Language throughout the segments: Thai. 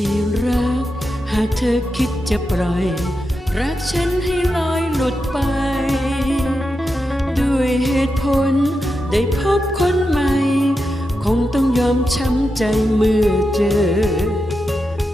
ที่รัก หากเธอคิดจะปล่อย รักฉันให้ลอยหลุดไป ด้วยเหตุผลได้พบคนใหม่ คงต้องยอมช้ำใจเมื่อเจอ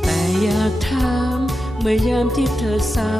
แต่อยากถามเมื่อยามที่เธอเศร้า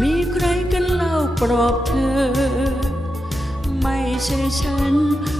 มีใครกันเล่าปลอบเธอ ไม่ใช่ฉัน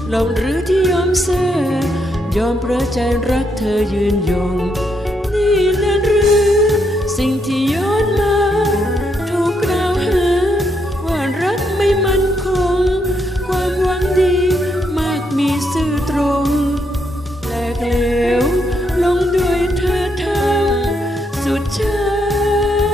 หรอกหรือที่ยอมเสื่อยอมเปรอใจรักเธอยืนยงำสุดช้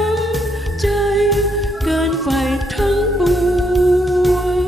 ำใจเกินฝ่ายทั้งปวง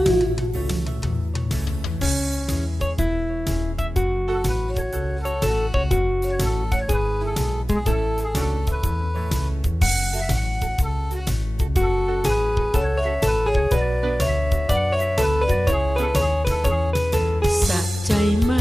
สะใจไหม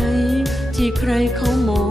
ที่ใครเขามอง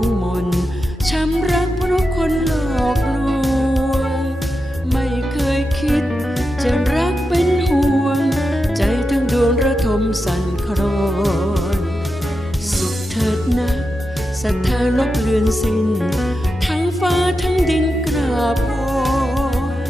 มสั่นคลอนสุขเถิดนะศรัทธาลบเลือนสิ้น ทั้งฟ้าทั้งดินกราบวอน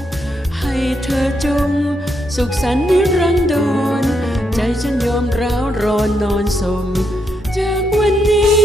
ให้เธอจง สุขสันต์นิรันดร ใจฉันยอมร้าวรอนนอนสม จากวันนี้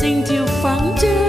สิ่งที่ฝังใจ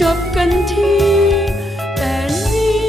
จบกันที่ แต่นี้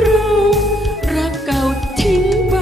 เรารักเก่าทิ้งไป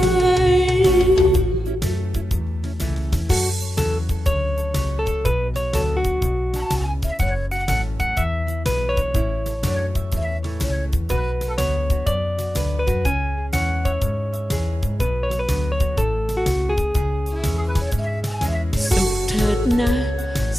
สุขเถิดนะ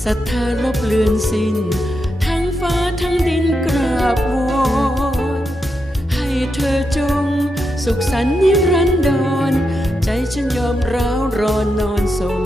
ศรัทธาลบเลือนสิ้น ทั้งดินกราบวอนให้เธอจง สุขสันต์นิรันดร ใจฉันยอมร้าวรอนนอนสม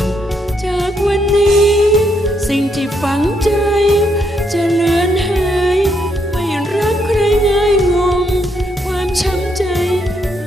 จากวันนี้ สิ่งที่ฝังใจ จะเลือนหายไม่รักใครง่ายงม ความช้ำใจ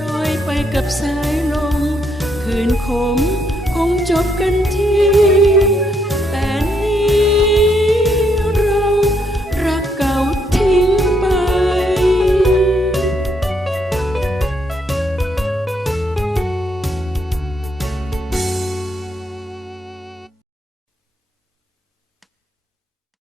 ลอยไปกับสายลมคืนขมคงจบกันที่